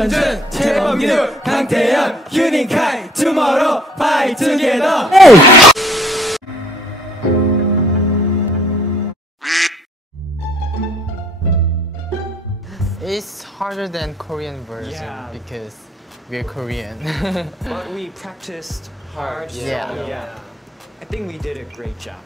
김현준, 최범규, 강태현, 휴닝카이, 투모로우, 파이 투게더. It's harder than Korean version Yeah. because we're Korean. But we practiced hard. so, Yeah. yeah. I think we did a great job.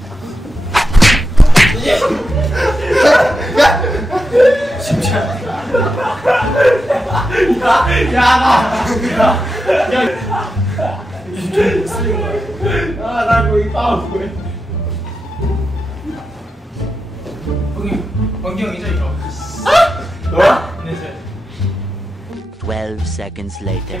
Twelve seconds later.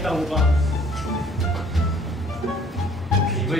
If you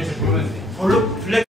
were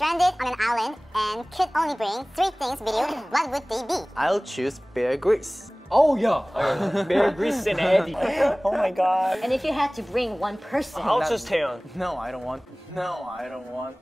stranded on an island and could only bring three things with you, what would they be? I'll choose Bear Grylls. Bear Grylls and Eddie. Oh my god. And if you had to bring one person, I'll just Taeyeon. No, I don't want. No, I don't want.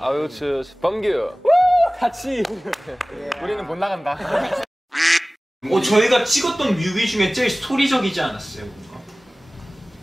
I will choose 범규. 우리는 못 나간다. 어, 저희가 찍었던 뮤비 중에 제일 스토리적이지 않았어요? 뭔가?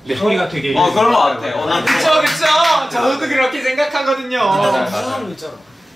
스토리가 되게 어 그런 거 같아. 어, 난 그쵸 그쵸 저도 그렇게 생각하거든요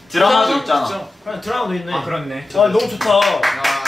드라마도 있잖아. 그냥 드라마도 있네. 아 그렇네 아, 너무 좋다.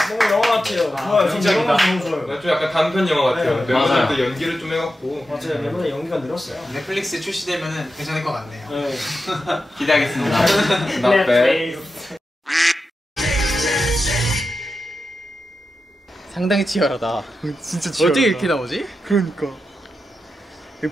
너무 영화 같아요. 좋아요. 전 진짜이다. 영화 너무 좋아요. 좀 약간 단편 영화 같아요. 네, 멤버들도 맞아요. 연기를 좀 해갖고. 맞아요. 멤버들 연기가 늘었어요. 넷플릭스 출시되면은 괜찮을 것 같네요. 네. 기대하겠습니다. Not bad. 상당히 치열하다. 진짜 치열하다. 어떻게 이렇게 나오지? 그러니까.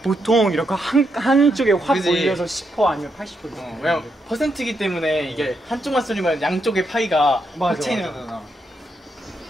보통 이렇게 한, 한쪽에 확 그지. 올려서 10% 아니면 80% 어, 왜냐 퍼센트기 때문에 이게 한쪽만 쏠리면 양쪽의 파이가 확 차이 나잖아.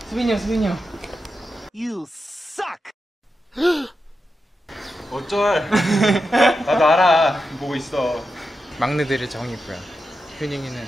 수빈이 형, 수빈이 형. 어쩔. 나도 알아. 보고 있어. 막내들의 정이고요. 효닝이는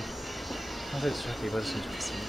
평소에도 저렇게 입어줬으면 좋겠습니다.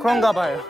그런가 봐요.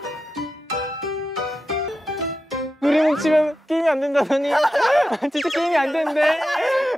우리 뭉치면 게임이 안 된다더니 진짜 게임이 안 된대.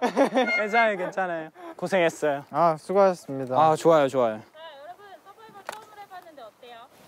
괜찮아요, 괜찮아요. 고생했어요. 아, 수고하셨습니다. 아, 좋아요, 좋아요.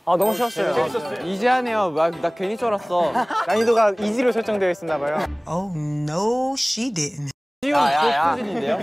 아, 너무 쉬웠어요. 재밌었어요. 이제 하네요. 나, 나 괜히 쫄았어. 난이도가 이지로 설정되어 있었나 봐요. Oh no, she didn't. 야. 수준인데요?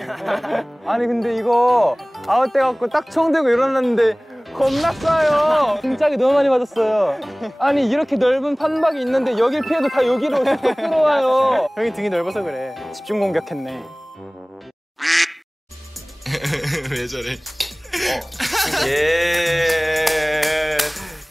아니 근데 이거 아웃 돼 갖고 딱 청대고 일어났는데 겁나 싸요. 등짝이 너무 많이 맞았어요. 아니 이렇게 넓은 판박이 있는데 여길 피해도 다 여기로 쏙 들어와요. 형이 등이 넓어서 그래. 집중 공격했네. 왜 저래? 예.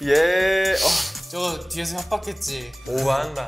예. 어, 저거 뒤에서 협박했지. 오버한다.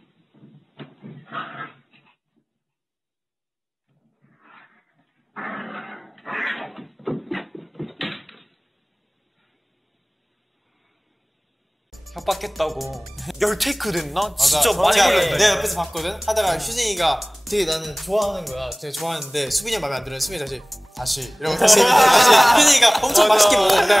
협박했다고 열 테이크 됐나? 진짜 많이 걸렸다. 내가 옆에서 봤거든? 하다가 휴진이가 되게 나는 좋아하는 거야. 되게 좋아하는데 수빈이 마음에 안 들으면 수빈이 다시 다시 이러고 다시 다시 휴진이가 엄청 맛있게 먹어. 근데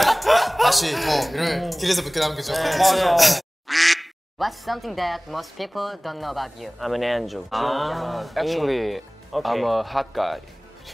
다시 어 이러면 길에서 몇 개 남겨줘. 맞아. what's something that most people don't know about you? I'm an angel. Actually, I'm a hot guy.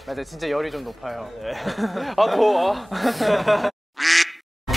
맞아 진짜 열이 좀 높아요.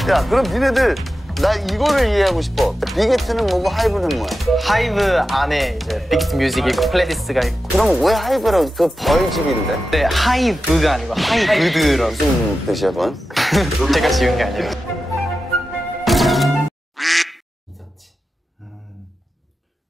야 그럼 니네들 나 이거를 이해하고 싶어 비게트는 뭐고 하이브는 뭐야 하이브 안에 이제 빅트 뮤직이 있고 플레디스가 있고 그럼 왜 하이브라고 그 벌집인데 근데 하이브가 아니고 하이브드라고 무슨 뜻이야 번? 제가 지은 게 아니라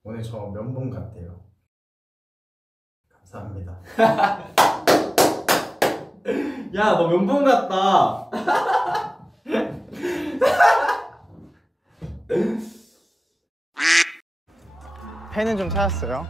오늘 저 면봉 같대요. 감사합니다. 야, 너 면봉 같다. 펜은 좀 찾았어요.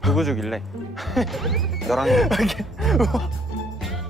누구 주길래? 너랑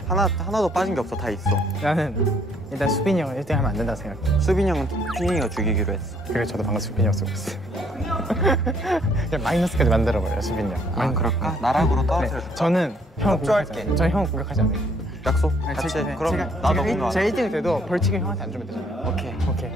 하나 하나도 빠진 게 없어 다 있어 나는 일단 수빈이 형은 1등 하면 안 된다 생각해. 수빈이 형은 핑이가 죽이기로 했어 그래 저도 방금 수빈이 형 쓰고 있어요. 그냥 마이너스까지 만들어버려요 수빈이 형. 아 그럴까? 나락으로 네, 떨어뜨려 저는 형을 협조할게. 공격하지 않아요. 저는 형을 공격하지 않아요. 약속 아니, 같이 제가- 해 그럼 제가, 나도 제가 1등이 돼도 벌칙은 형한테 안 주면 되잖아요. 오케이 오케이.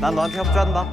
난 너한테 협조한다